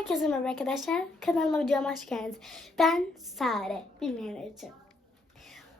Herkese merhaba arkadaşlar. Kanalıma videoma hoş geldiniz. Ben Sare. Bilmeyenler için.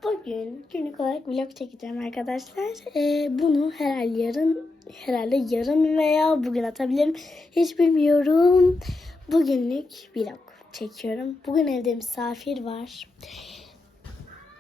Bugün günlük olarak vlog çekeceğim arkadaşlar. Ee, bunu herhalde yarın herhalde yarın veya bugün atabilirim. Hiç bilmiyorum. Bugünlük vlog çekiyorum. Bugün evde misafir var.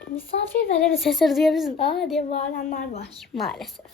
Misafir var evet sesleri duyabilirsiniz. Aa diye bağıranlar var maalesef.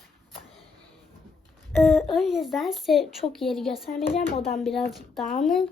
Ee, o yüzden size çok yeri göstermeyeceğim. Odam birazcık dağınık.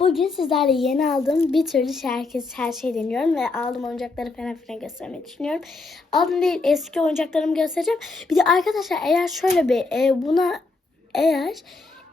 Bugün sizlerle yeni aldığım bir türlü herkes her şey deniyorum ve aldığım oyuncakları falan filan göstermeyi düşünüyorum. Aldım değil eski oyuncaklarımı göstereceğim. Bir de arkadaşlar eğer şöyle bir e, buna eğer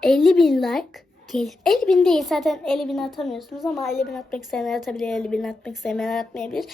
50 bin like gelir. 50 bin değil zaten 50 bin atamıyorsunuz ama 50 bin atmak isteyenler atabilir 50 bin atmak isteyenler atmayabilir.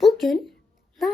Bugün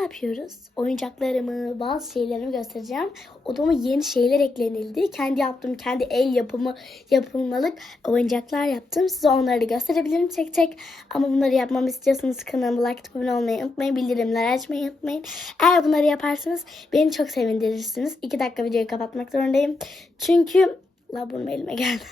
yapıyoruz? Oyuncaklarımı, bazı şeylerimi göstereceğim. Odama yeni şeyler eklenildi. Kendi yaptığım, kendi el yapımı yapılmalık oyuncaklar yaptım. Size onları da gösterebilirim tek tek. Ama bunları yapmamı istiyorsanız kanalıma like abone olmayı unutmayın. Bildirimleri açmayı unutmayın. Eğer bunları yaparsanız beni çok sevindirirsiniz. 2 dakika videoyu kapatmak zorundayım. Çünkü... La burnum elime geldi.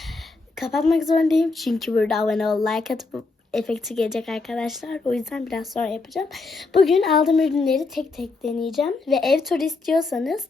Kapatmak zorundayım. Çünkü burada abone ol, like atıp efekti gelecek arkadaşlar. O yüzden biraz sonra yapacağım. Bugün aldığım ürünleri tek tek deneyeceğim. Ve ev turu istiyorsanız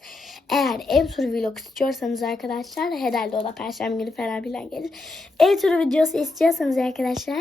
eğer ev turu vlog istiyorsanız arkadaşlar herhalde o da perşembe günü falan filan gelir. Ev turu videosu istiyorsanız arkadaşlar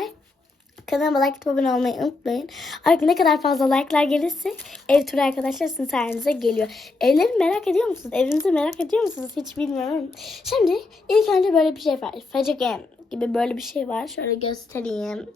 Kanalıma like atıp abone olmayı unutmayın. Artık ne kadar fazla like'lar gelirse ev turu arkadaşlar sizin sayenizde geliyor. Evleri merak ediyor musunuz? Evinizi merak ediyor musunuz? Hiç bilmiyorum. Şimdi ilk önce böyle bir şey var. Facigen gibi böyle bir şey var. Şöyle göstereyim.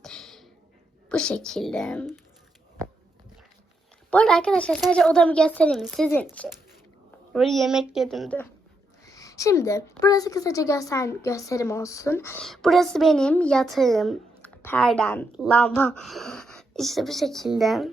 Bu şekilde. Bu arada arkadaşlar sadece odamı göstereyim? Sizin için. Böyle yemek yedim de. Şimdi burası kısaca göster gösterim olsun. Burası benim yatağım, perdem, lamba. İşte bu şekilde.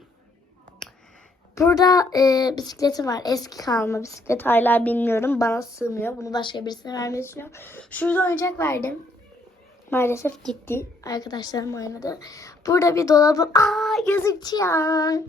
Burada e, bisikletim var. Eski kalma bisiklet. Hala bilmiyorum. Bana sığmıyor. Bunu başka birisine vermeyi düşünüyorum. Şurada oyuncak verdim. Maalesef gitti. Arkadaşlarım oynadı. Burada bir dolabım. Aa gözüküyor.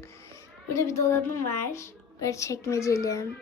Burada bir dolabım var. Böyle çekmeceli.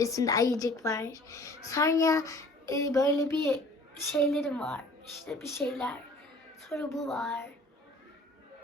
Üstünde ayıcık var. Sonra e, böyle bir şeylerim var. İşte bir şeyler. Sonra bu var.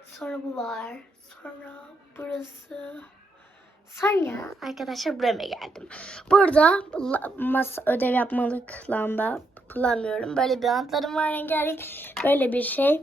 Sonra bu var. Sonra burası. Sonra arkadaşlar buraya geldim. Burada masa ödev yapmalık lamba kullanmıyorum. Böyle bir bantlarım var rengarenk. Böyle bir şey.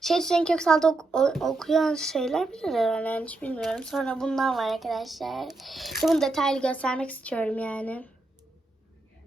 Şey Hüseyin Köksal'da ok- okuyan şeyler bilir herhalde. Bilmiyorum. Sonra bundan var arkadaşlar. İşte bunu detaylı göstermek istiyorum yani.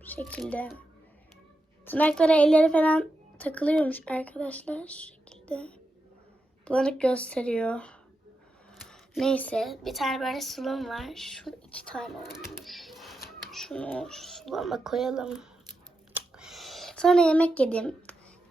Bu şekilde. Tırnaklara elleri falan takılıyormuş arkadaşlar. Şu şekilde. Bulanık gösteriyor. Neyse bir tane böyle sulum var. Şu iki tane olmuş. Şunu sulama koyalım. Sonra yemek yedim.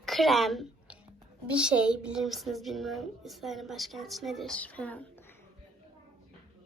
Krem. Bir şey bilir misiniz bilmiyorum. İsrail'in başkenti nedir falan.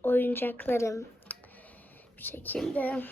Oyuncaklarım. Bu şekilde.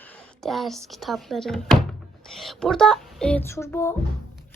Ders kitaplarım. Burada e, turbo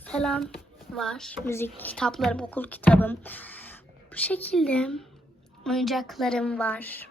falan var. Müzik kitaplarım, okul kitabım. Bu şekilde oyuncaklarım var.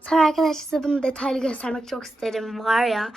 Sonra arkadaşlar size bunu detaylı göstermek çok isterim. Var ya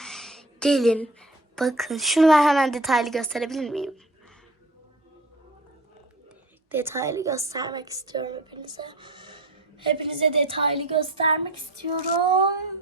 gelin bakın şunu ben hemen detaylı gösterebilir miyim? Detaylı göstermek istiyorum hepinize. Hepinize detaylı göstermek istiyorum.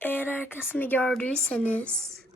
Eğer arkasını gördüyseniz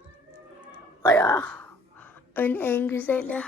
Baya ön en güzeli.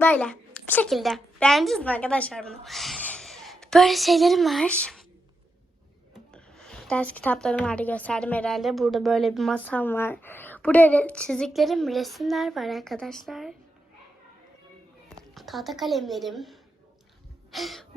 Böyle. Bu şekilde. Beğendiniz mi arkadaşlar bunu? Böyle şeylerim var. Ders kitaplarım vardı gösterdim herhalde. Burada böyle bir masam var. Burada çiziklerim, resimler var arkadaşlar. Tahta kalemlerim.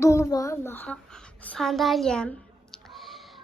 Dolu vallahi. Sandalyem.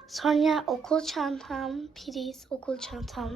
Sonra okul çantam, priz, okul çantam.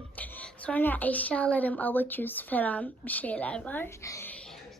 Sonra eşyalarım, abaküs falan bir şeyler var.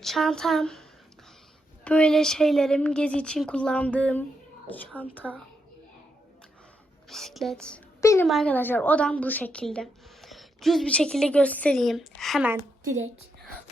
Çantam. Böyle şeylerim, gezi için kullandığım çanta. Bisiklet. Benim arkadaşlar odam bu şekilde. Düz bir şekilde göstereyim. Hemen direkt.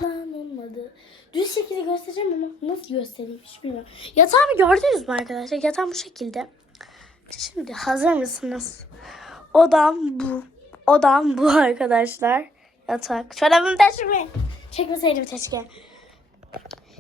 Lan olmadı. Düz şekilde göstereceğim ama nasıl göstereyim hiç bilmiyorum. Yatağımı gördünüz mü arkadaşlar? Yatağım bu şekilde. Şimdi hazır mısınız? Odam bu. Odam bu arkadaşlar. Yatak. Çorabımı taşımayın. Çekmeseydim keşke.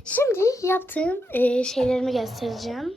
Şimdi yaptığım e, şeylerimi göstereceğim.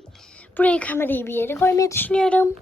Buraya kamerayı bir yere koymayı düşünüyorum.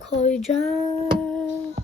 Koyacağım.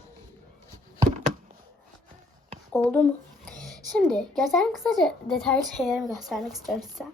Oldu mu? Şimdi göstereyim kısaca detaylı şeylerimi göstermek istiyorum size.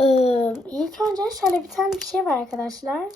Ee, ilk önce şöyle bir tane bir şey var arkadaşlar.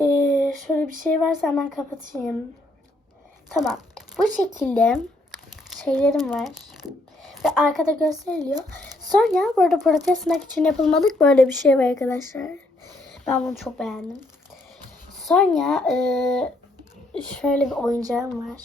Ee, şöyle bir şey varsa hemen kapatayım. Tamam. Bu şekilde şeylerim var. Ve arkada gösteriliyor. Sonra burada protestnak için yapılmalık böyle bir şey var arkadaşlar. Ben bunu çok beğendim. Sonra ee, şöyle bir oyuncağım var.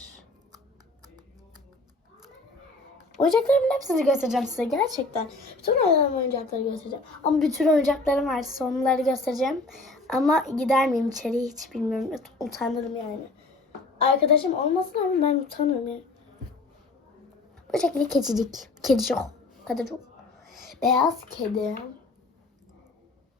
Oyuncaklarımın hepsini göstereceğim size gerçekten. Bütün oynadığım oyuncakları göstereceğim. Ama bütün oyuncaklarım var. Sonları göstereceğim. Ama gider miyim içeriye hiç bilmiyorum. Ut- Utanırım yani. Arkadaşım olmasın ama ben utanırım yani. Bu şekilde kedicik. Kedicik. Kedicik. Beyaz kedi.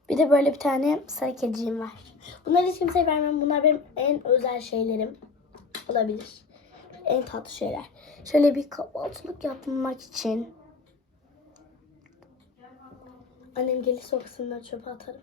Bir de böyle bir tane sarı kediciğim var. Bunları hiç kimseye vermem. Bunlar benim en özel şeylerim. Olabilir. En tatlı şeyler. Şöyle bir kahvaltılık yapmak için. Annem gelirse o kısımları çöpe atarım.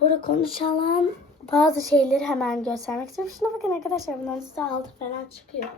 Burada konuşulan bazı şeyleri hemen göstermek istiyorum. Şuna bakın arkadaşlar bunların size altı falan çıkıyor.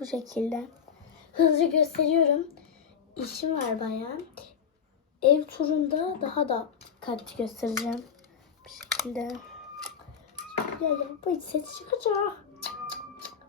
Bu şekilde. Hızlı gösteriyorum. İşim var bayağı. Ev turunda daha da dikkatli göstereceğim. Bir şekilde. Ya ya bu ses çıkacak.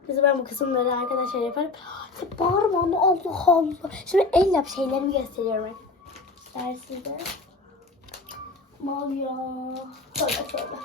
Kızı ben bu kısımları arkadaşlar yaparım. Ya bağırma anne Allah Allah. Şimdi el yap şeylerimi gösteriyorum. Ben size. Mal ya. Şöyle şöyle.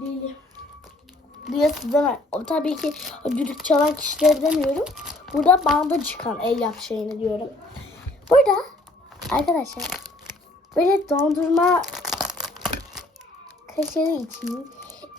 Değil. Duyuyorsunuz değil mi? O tabii ki o düdük çalan kişileri demiyorum. Burada banda çıkan el yap şeyini diyorum. Burada arkadaşlar böyle dondurma kaşığı için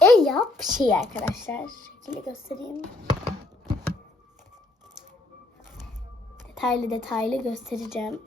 el yap şey arkadaşlar. Şekilde göstereyim. Detaylı detaylı göstereceğim.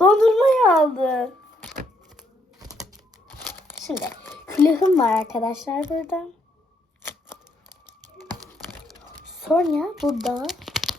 Dondurmayı aldı. Şimdi külahım var arkadaşlar burada. Sonra burada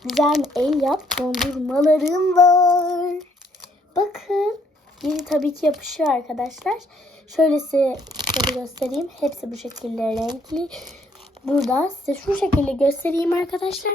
güzel el yap dondurmalarım var. Bakın. Biri tabii ki yapışıyor arkadaşlar. Şöyle size göstereyim. Hepsi bu şekilde renkli. Burada size şu şekilde göstereyim arkadaşlar.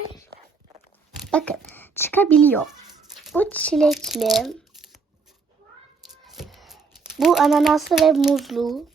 Bakın çıkabiliyor. Bu çilekli. Bu ananaslı ve muzlu.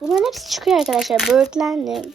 Bunların hepsi çıkıyor arkadaşlar. Böğürtlenli.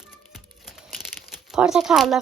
Portakallı.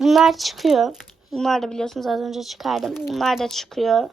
Bunlar çıkıyor. Bunlar da biliyorsunuz az önce çıkardım. Bunlar da çıkıyor.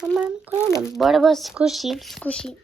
Hemen koyalım. Bu arada bu squishy. Squishy.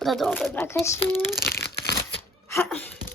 Bu da doldurma kaşığı. Ha.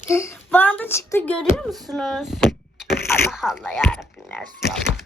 Banda çıktı görüyor musunuz? Allah Allah yarabbim ya Resulallah.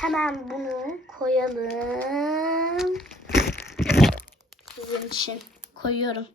Hemen bunu koyalım. Sizin için koyuyorum.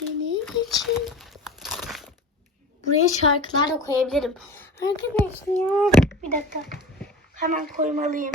Benim için. Buraya şarkılar da koyabilirim. Arkadaşlar bir dakika. Hemen koymalıyım.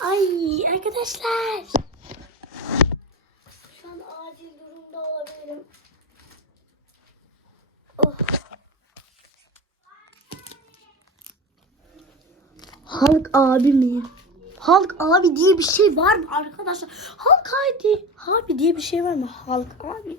Ay arkadaşlar. Şu an acil durumda olabilirim. Halk abi mi? Halk abi diye bir şey var mı arkadaşlar? Halk abi. Abi diye bir şey var mı? Halk abi.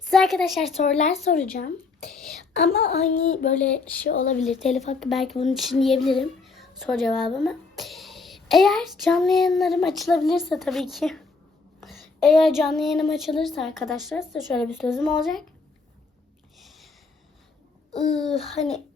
Size arkadaşlar sorular soracağım. Ama hani böyle şey olabilir. Telif hakkı belki bunun için diyebilirim. Soru cevabımı. Eğer canlı yayınlarım açılabilirse tabii ki. Eğer canlı yayınım açılırsa arkadaşlar size şöyle bir sözüm olacak. Ee, hani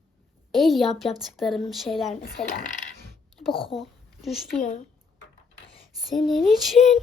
el yap yaptıklarım şeyler mesela. Bak o düştü ya. Senin için.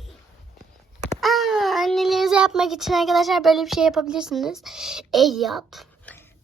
Aa, annelerinize yapmak için arkadaşlar böyle bir şey yapabilirsiniz. El yap.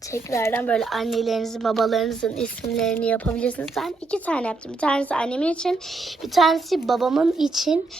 tekrardan böyle annelerinizin, babalarınızın isimlerini yapabilirsiniz. Ben iki tane yaptım. Bir tanesi annemin için, bir tanesi babamın için.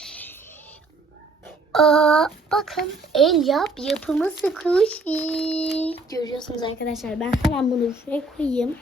Aa, bakın el yap yapımı squishy. Görüyorsunuz arkadaşlar. Ben hemen bunu şuraya koyayım.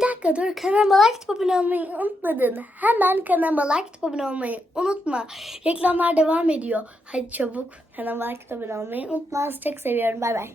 Bir dakika dur kanalıma like abone olmayı unutmadın. Hemen kanalıma like abone olmayı unutma. Reklamlar devam ediyor. Hadi çabuk kanalıma like abone olmayı unutma. Sizi çok seviyorum. Bay bay.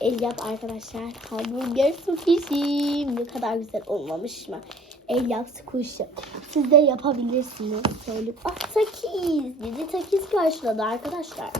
El yap arkadaşlar. Hamburger sufisi. Ne kadar güzel olmamış mı? El yap squishy. Siz de yapabilirsiniz. Söyleyeyim. Ah takiz. 7 takiz karşıladı arkadaşlar.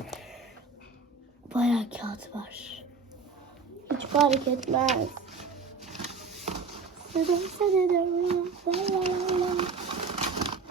Bayağı kağıt var. Hiç fark etmez.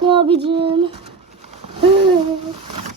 Abicim.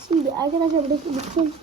Şimdi arkadaşlar buradaki bütün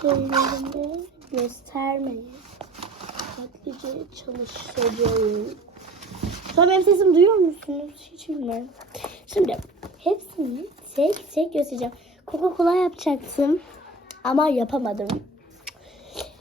şeylerimi göstermeyin. Dikkatlice çalışacağım. An benim sesimi duyuyor musunuz? Hiç bilmiyorum. Şimdi hepsini tek tek göstereceğim. Coca-Cola yapacaktım ama yapamadım.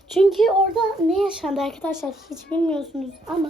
Çünkü orada ne yaşandı arkadaşlar hiç bilmiyorsunuz ama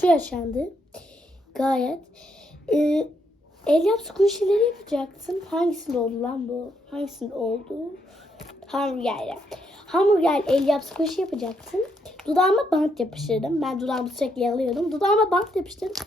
şu yaşandı. Gayet. Ee, el yap squishy'leri yapacaktım. Hangisinde oldu lan bu? Hangisinde oldu? Hamburgerle. Hamburger el yap squishy yapacaktım. Dudağıma bant yapıştırdım. Ben dudağımı sürekli yalıyordum. Dudağıma bant yapıştırdım.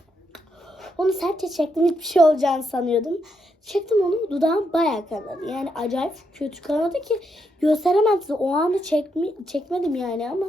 Onu sertçe çektim. Hiçbir şey olacağını sanıyordum. Çektim onu. Dudağım bayağı kanadı. Yani acayip kötü kanadı ki gösteremem size. O anda çekmi, çekmedim yani ama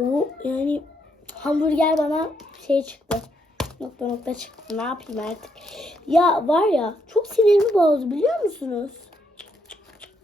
o yani hamburger bana şey çıktı. Nokta nokta çıktı. Ne yapayım artık. Ya var ya çok sinirimi bozdu biliyor musunuz?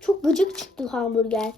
Çok gıcık çıktı hamburger.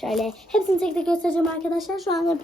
Şöyle hepsini tek tek göstereceğim arkadaşlar. Şu an hep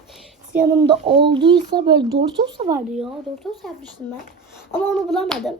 yanımda olduysa böyle Doritos da vardı ya. Doritos yapmıştım ben. Ama onu bulamadım.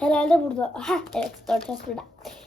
Herhalde burada. Ha evet Doritos burada.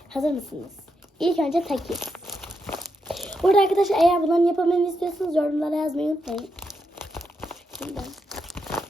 Hazır mısınız? İlk önce takip. Burada arkadaşlar eğer bunların yapımını istiyorsanız yorumlara yazmayı unutmayın.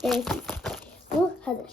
Evet. Bu hazır.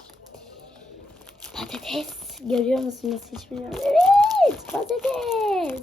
Patates. Görüyor musunuz hiç bilmiyorum. Evet patates.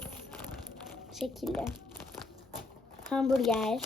Şekilde. Hamburger.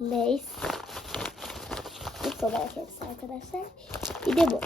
Lace. Bu olarak hepsi arkadaşlar. Bir de bu.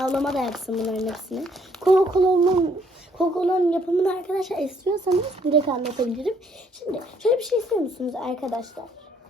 Avlama da yapsın bunların hepsini. Coca-Cola'nın Coca-Cola'nın yapımını arkadaşlar istiyorsanız direkt anlatabilirim. Şimdi şöyle bir şey istiyor musunuz arkadaşlar?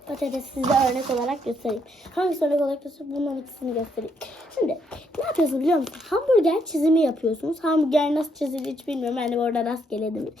Patates size örnek olarak göstereyim. Hangisi örnek olarak göstereyim? Bunların ikisini göstereyim. Şimdi ne yapıyorsunuz biliyor musunuz? Hamburger çizimi yapıyorsunuz. Hamburger nasıl çizilir hiç bilmiyorum. Ben de orada rastgeledim.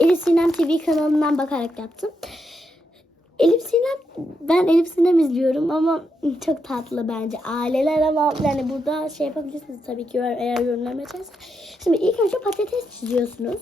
Elif Sinem TV kanalından bakarak yaptım. Elif Sinem, ben Elif Sinem izliyorum ama çok tatlı bence. Aileler ama yani burada şey yapabilirsiniz tabii ki eğer yorumlarım açarsa. Şimdi ilk önce patates çiziyorsunuz.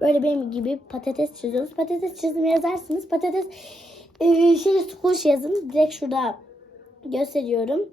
Böyle benim gibi patates çiziyorsunuz. Patates çizimi yazarsınız. Patates e, şey kuş yazın. Direkt şurada gösteriyorum.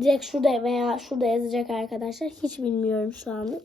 Direkt şurada veya şurada yazacak arkadaşlar. Hiç bilmiyorum şu anlık.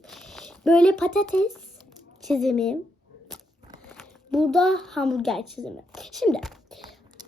Böyle patates çizimi. Burada hamburger çizimi. Şimdi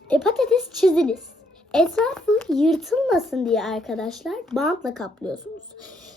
e, patates çizdiniz. Etrafı yırtılmasın diye arkadaşlar bantla kaplıyorsunuz.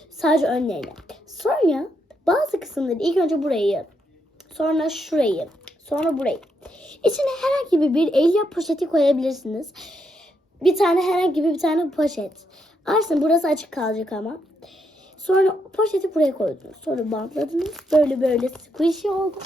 Sadece önlerini. Sonra bazı kısımları ilk önce burayı, sonra şurayı, sonra burayı. İçine herhangi bir el yap poşeti koyabilirsiniz. Bir tane herhangi bir tane poşet. Arsın burası açık kalacak ama. Sonra poşeti buraya koydunuz. Sonra bantladınız. Böyle böyle squishy oldu.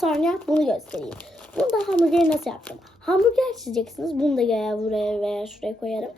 Sonra bunu göstereyim. Bunu da hamburgeri nasıl yaptım? Hamburger çizeceksiniz. Bunu da veya buraya veya şuraya koyarım.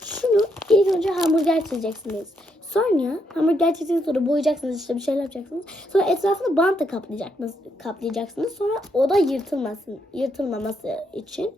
Şunu ilk önce hamburger çizeceksiniz. Sonra hamburger çizdikten sonra boyayacaksınız işte bir şeyler yapacaksınız. Sonra etrafını bantla kaplayacaksınız. kaplayacaksınız. Sonra o da yırtılmasın, yırtılmaması için.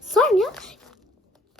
Sonra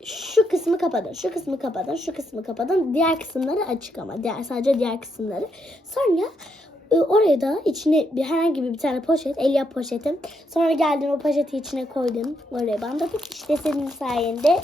şu kısmı kapatın, şu kısmı kapatın, şu kısmı kapatın. Diğer kısımları açık ama diğer sadece diğer kısımları. Sonra oraya da içine bir herhangi bir, tane poşet, el yap poşetim. Sonra geldim o poşeti içine koydum. Oraya bandladım. İşte senin sayende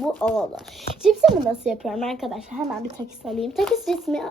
bu oldu. Cipsimi nasıl yapıyorum arkadaşlar? Hemen bir takis alayım. Takis resmi,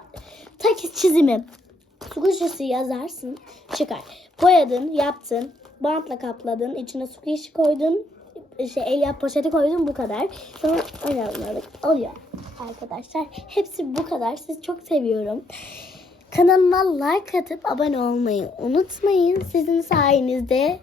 takis çizimi. Su kuşası yazarsın. Çıkar. Boyadın, yaptın. Bantla kapladın. içine su kuşu koydun. Şey, el yap poşeti koydum bu kadar. Sonra oynamak oluyor arkadaşlar. Hepsi bu kadar. Sizi çok seviyorum. Kanalıma like atıp abone olmayı unutmayın. Sizin sayenizde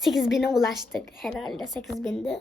8000'e ulaştık herhalde 8000'de.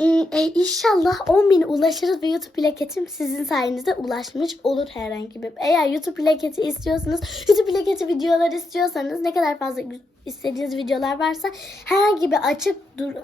Ee, e, inşallah 10.000 ulaşırız ve YouTube plaketim sizin sayenizde ulaşmış olur herhangi bir. Eğer YouTube plaketi istiyorsanız, YouTube plaketi videolar istiyorsanız ne kadar fazla istediğiniz videolar varsa herhangi bir açık dur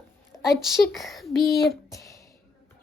açık bir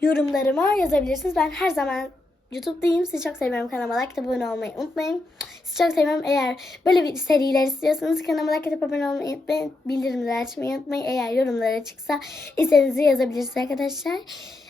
yorumlarıma yazabilirsiniz. Ben her zaman YouTube'dayım. Sizi çok seviyorum. Kanalıma like abone olmayı unutmayın. Sizi çok seviyorum. Eğer böyle bir seriler istiyorsanız kanalıma like abone olmayı unutmayın. Bildirimleri açmayı unutmayın. Eğer yorumlara çıksa istediğinizi yazabilirsiniz arkadaşlar.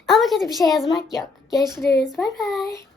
Ama kötü bir şey yazmak yok. Görüşürüz. Bay bay.